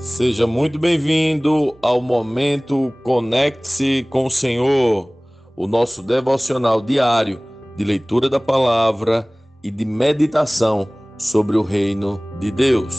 Seja muito bem-vindo ao momento Conecte-se com o Senhor, o nosso devocional diário de leitura da palavra e de meditação sobre o reino de Deus.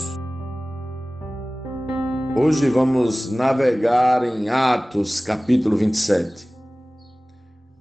Hoje vamos navegar em Atos, capítulo 27.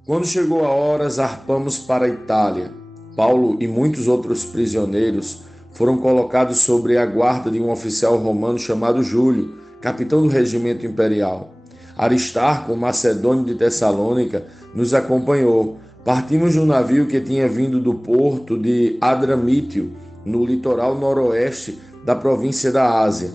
Quando chegou a hora, zarpamos para a Itália. Paulo e muitos outros prisioneiros foram colocados sobre a guarda de um oficial romano chamado Júlio, capitão do regimento imperial. Aristarco, macedônio de Tessalônica, nos acompanhou. Partimos de um navio que tinha vindo do porto de Adramítio, no litoral noroeste da província da Ásia.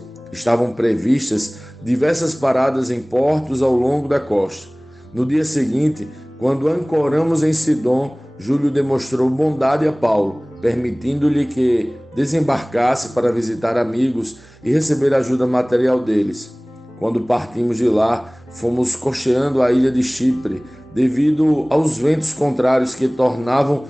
Estavam previstas diversas paradas em portos ao longo da costa. No dia seguinte, quando ancoramos em Sidom, Júlio demonstrou bondade a Paulo, permitindo-lhe que desembarcasse para visitar amigos e receber ajuda material deles. Quando partimos de lá, fomos cocheando a ilha de Chipre, devido aos ventos contrários que tornavam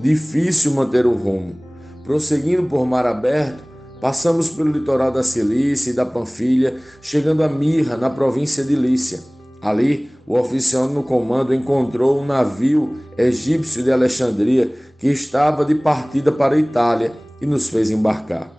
difícil manter o rumo. Prosseguindo por mar aberto, passamos pelo litoral da Cilícia e da Panfilha, chegando a Mirra, na província de Lícia. Ali, o oficial no comando encontrou um navio egípcio de Alexandria que estava de partida para a Itália e nos fez embarcar.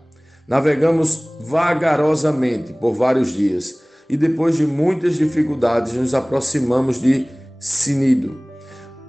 Navegamos vagarosamente por vários dias e depois de muitas dificuldades nos aproximamos de Sinido.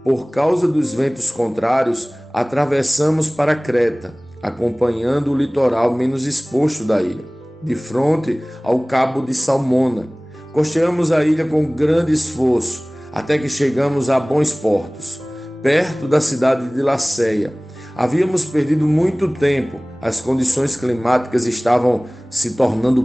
Por causa dos ventos contrários, atravessamos para Creta, acompanhando o litoral menos exposto da ilha, de frente ao cabo de Salmona. Costeamos a ilha com grande esforço, até que chegamos a bons portos, perto da cidade de Laceia, Havíamos perdido muito tempo, as condições climáticas estavam se tornando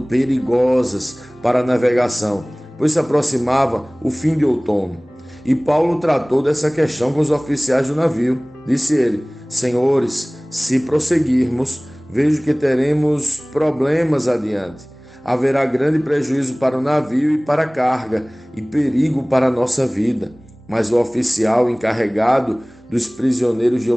perigosas para a navegação, pois se aproximava o fim de outono. E Paulo tratou dessa questão com os oficiais do navio. Disse ele: Senhores, se prosseguirmos, vejo que teremos problemas adiante. Haverá grande prejuízo para o navio e para a carga, e perigo para a nossa vida. Mas o oficial encarregado dos prisioneiros deu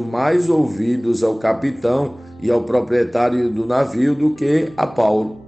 mais ouvidos ao capitão e ao proprietário do navio do que a Paulo.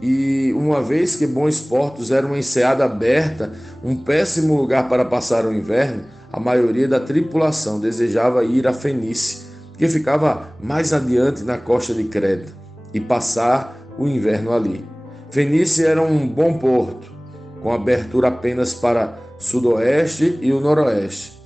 E uma vez que bons portos eram uma enseada aberta, um péssimo lugar para passar o inverno, a maioria da tripulação desejava ir a Fenícia, que ficava mais adiante na costa de Creta, e passar o inverno ali. Fenícia era um bom porto, com abertura apenas para sudoeste e o noroeste.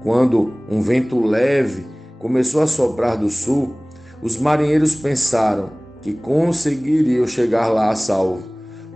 Quando um vento leve começou a soprar do sul, os marinheiros pensaram que conseguiriam chegar lá a salvo.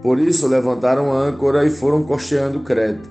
Por isso levantaram a âncora e foram costeando Creta.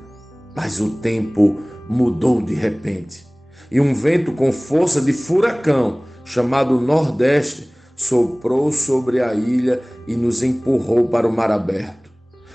Mas o tempo mudou de repente, e um vento com força de furacão, chamado Nordeste, soprou sobre a ilha e nos empurrou para o mar aberto.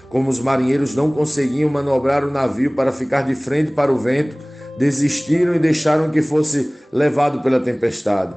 Como os marinheiros não conseguiam manobrar o navio para ficar de frente para o vento, desistiram e deixaram que fosse levado pela tempestade.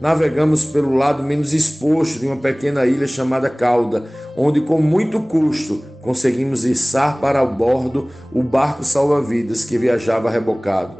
Navegamos pelo lado menos exposto de uma pequena ilha chamada Cauda, onde com muito custo conseguimos içar para o bordo o barco salva-vidas que viajava rebocado.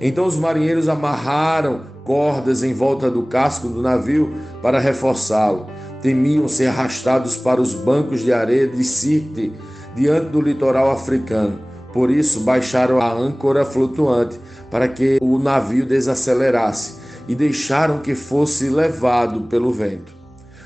Então os marinheiros amarraram cordas em volta do casco do navio para reforçá-lo. Temiam ser arrastados para os bancos de areia de Sirte, diante do litoral africano por isso, baixaram a âncora flutuante para que o navio desacelerasse e deixaram que fosse levado pelo vento.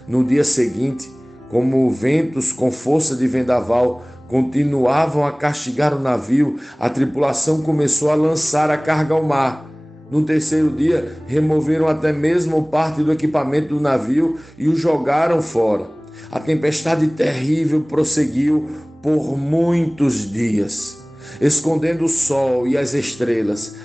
No dia seguinte, como ventos com força de vendaval continuavam a castigar o navio, a tripulação começou a lançar a carga ao mar. No terceiro dia, removeram até mesmo parte do equipamento do navio e o jogaram fora. A tempestade terrível prosseguiu por muitos dias escondendo o sol e as estrelas,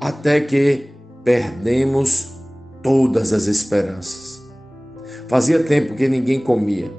até que perdemos todas as esperanças. Fazia tempo que ninguém comia.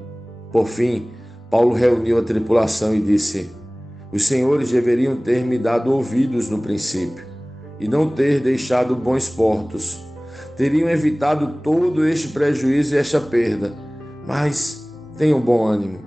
Por fim, Paulo reuniu a tripulação e disse: Os senhores deveriam ter me dado ouvidos no princípio e não ter deixado bons portos. Teriam evitado todo este prejuízo e esta perda. Mas tenham bom ânimo.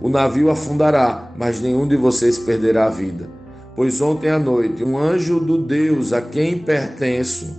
O navio afundará, mas nenhum de vocês perderá a vida Pois ontem à noite um anjo do Deus a quem pertenço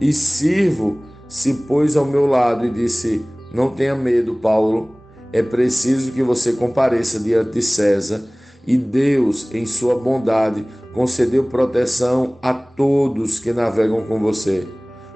e sirvo se pôs ao meu lado e disse: Não tenha medo, Paulo. é preciso que você compareça diante de César e Deus, em sua bondade, concedeu proteção a todos que navegam com você.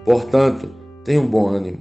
Portanto, tenha um bom ânimo.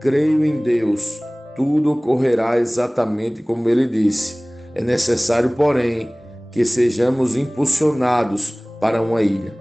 Creio em Deus, tudo ocorrerá exatamente como ele disse. É necessário, porém, que sejamos impulsionados para uma ilha.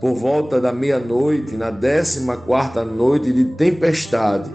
Por volta da meia-noite, na décima quarta noite de tempestade,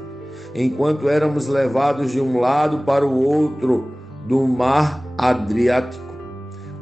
enquanto éramos levados de um lado para o outro do mar Adriático,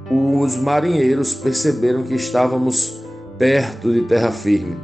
os marinheiros perceberam que estávamos perto de terra firme.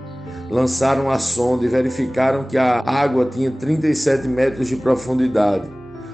Lançaram a sonda e verificaram que a água tinha 37 metros de profundidade.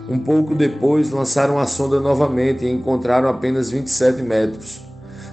Um pouco depois, lançaram a sonda novamente e encontraram apenas 27 metros.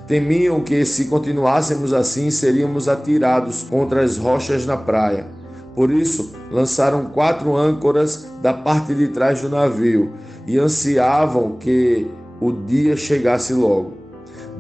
Temiam que, se continuássemos assim, seríamos atirados contra as rochas na praia. Por isso, lançaram quatro âncoras da parte de trás do navio e ansiavam que o dia chegasse logo,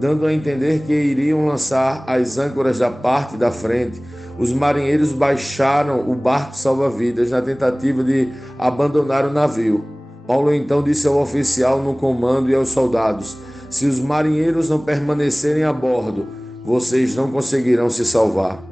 dando a entender que iriam lançar as âncoras da parte da frente. Os marinheiros baixaram o barco salva-vidas na tentativa de abandonar o navio. Paulo então disse ao oficial no comando e aos soldados: Se os marinheiros não permanecerem a bordo, vocês não conseguirão se salvar.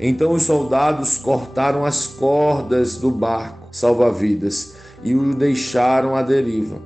Então os soldados cortaram as cordas do barco salva-vidas e o deixaram à deriva.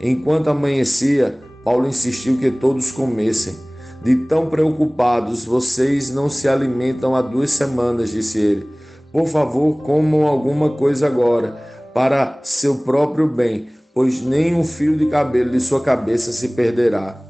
Enquanto amanhecia, Paulo insistiu que todos comessem. De tão preocupados, vocês não se alimentam há duas semanas, disse ele. Por favor, comam alguma coisa agora, para seu próprio bem, pois nem um fio de cabelo de sua cabeça se perderá.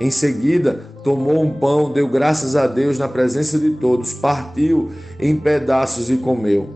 Em seguida, tomou um pão, deu graças a Deus na presença de todos, partiu em pedaços e comeu.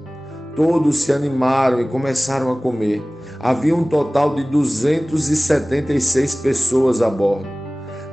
Todos se animaram e começaram a comer. Havia um total de 276 pessoas a bordo.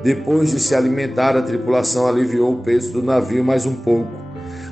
Depois de se alimentar, a tripulação aliviou o peso do navio mais um pouco,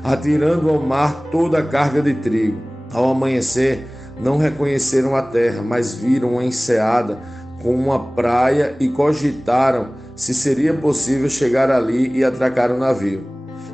atirando ao mar toda a carga de trigo. Ao amanhecer, não reconheceram a terra, mas viram uma enseada com uma praia e cogitaram se seria possível chegar ali e atracar o navio.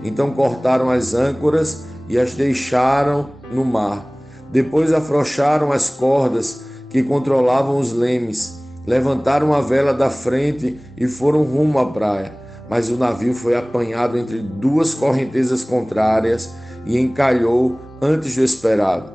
Então cortaram as âncoras e as deixaram no mar. Depois afrouxaram as cordas que controlavam os lemes, levantaram a vela da frente e foram rumo à praia. Mas o navio foi apanhado entre duas correntezas contrárias e encalhou antes do esperado.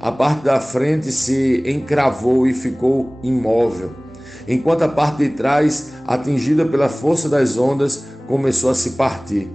A parte da frente se encravou e ficou imóvel, enquanto a parte de trás, atingida pela força das ondas, começou a se partir.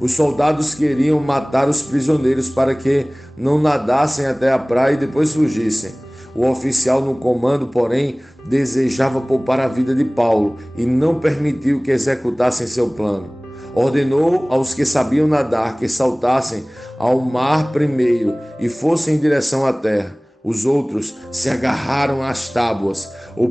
Os soldados queriam matar os prisioneiros para que não nadassem até a praia e depois fugissem. O oficial no comando, porém, desejava poupar a vida de Paulo e não permitiu que executassem seu plano. Ordenou aos que sabiam nadar que saltassem ao mar primeiro e fossem em direção à terra. Os outros se agarraram às tábuas ou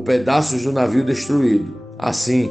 pedaços do navio destruído. Assim,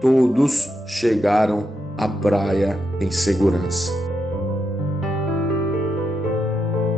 todos chegaram a praia em segurança.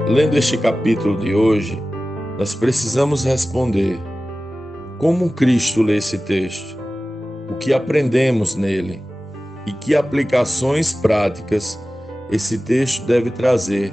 Lendo este capítulo de hoje, nós precisamos responder: como Cristo lê esse texto? O que aprendemos nele? E que aplicações práticas esse texto deve trazer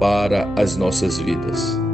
para as nossas vidas?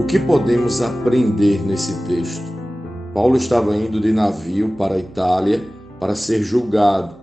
O que podemos aprender nesse texto? Paulo estava indo de navio para a Itália para ser julgado.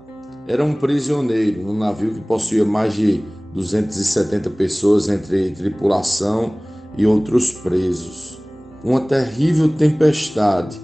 Era um prisioneiro no navio que possuía mais de 270 pessoas entre tripulação e outros presos. Uma terrível tempestade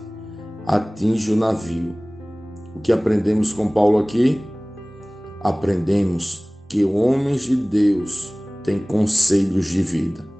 atinge o navio. O que aprendemos com Paulo aqui? Aprendemos que homens de Deus têm conselhos de vida.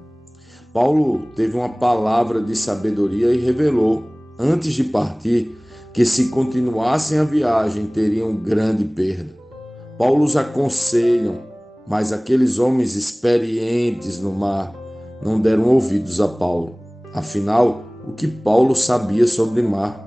Paulo teve uma palavra de sabedoria e revelou, antes de partir, que se continuassem a viagem teriam grande perda. Paulo os aconselham, mas aqueles homens experientes no mar não deram ouvidos a Paulo. Afinal, o que Paulo sabia sobre mar?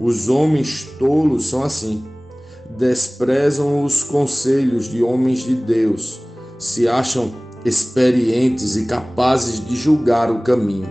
Os homens tolos são assim. Desprezam os conselhos de homens de Deus, se acham experientes e capazes de julgar o caminho.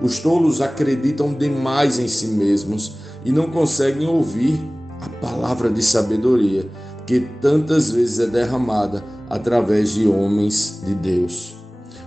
Os tolos acreditam demais em si mesmos e não conseguem ouvir a palavra de sabedoria que tantas vezes é derramada através de homens de Deus.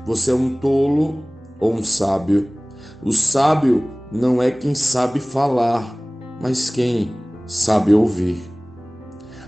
Você é um tolo ou um sábio? O sábio não é quem sabe falar, mas quem sabe ouvir.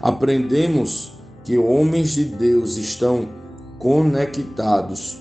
Aprendemos que homens de Deus estão conectados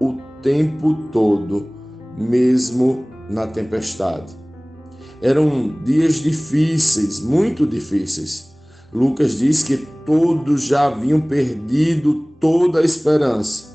o tempo todo, mesmo na tempestade. Eram dias difíceis, muito difíceis. Lucas diz que todos já haviam perdido toda a esperança.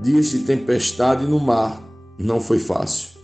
Dias de tempestade no mar não foi fácil.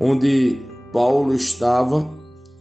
Onde Paulo estava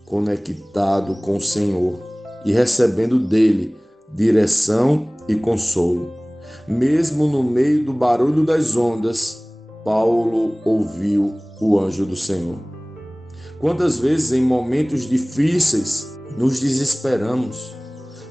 conectado com o Senhor e recebendo dele direção e consolo. Mesmo no meio do barulho das ondas, Paulo ouviu o anjo do Senhor. Quantas vezes em momentos difíceis nos desesperamos,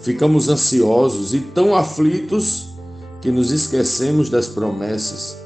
ficamos ansiosos e tão aflitos que nos esquecemos das promessas,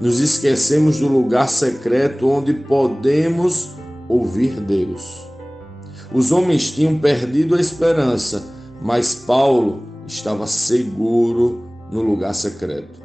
nos esquecemos do lugar secreto onde podemos ouvir Deus. Os homens tinham perdido a esperança, mas Paulo estava seguro no lugar secreto.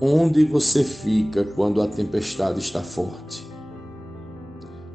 Onde você fica quando a tempestade está forte?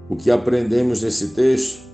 O que aprendemos nesse texto?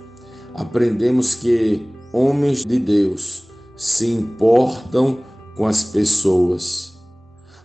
Aprendemos que homens de Deus se importam com as pessoas.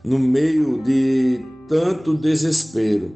No meio de tanto desespero,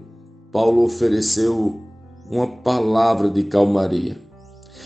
Paulo ofereceu uma palavra de calmaria.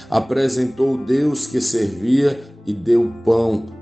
Apresentou Deus que servia e deu pão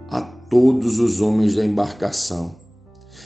todos os homens da embarcação.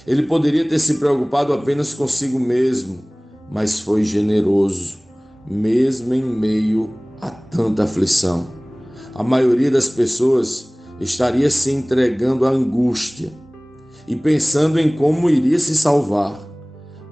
Ele poderia ter se preocupado apenas consigo mesmo, mas foi generoso, mesmo em meio a tanta aflição. A maioria das pessoas estaria se entregando à angústia e pensando em como iria se salvar,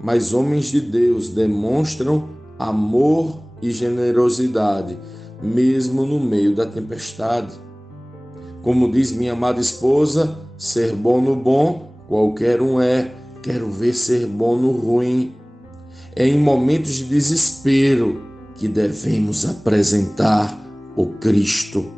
mas homens de Deus demonstram amor e generosidade, mesmo no meio da tempestade. Como diz minha amada esposa, ser bom no bom, qualquer um é, quero ver ser bom no ruim. É em momentos de desespero que devemos apresentar o Cristo.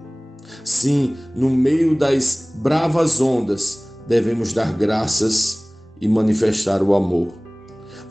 Sim, no meio das bravas ondas, devemos dar graças e manifestar o amor.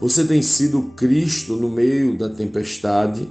Você tem sido Cristo no meio da tempestade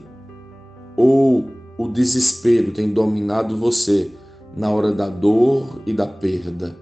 ou o desespero tem dominado você na hora da dor e da perda?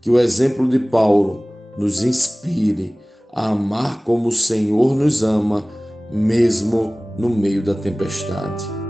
Que o exemplo de Paulo nos inspire a amar como o Senhor nos ama, mesmo no meio da tempestade.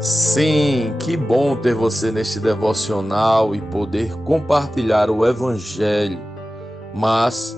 Sim, que bom ter você neste devocional e poder compartilhar o Evangelho. Mas,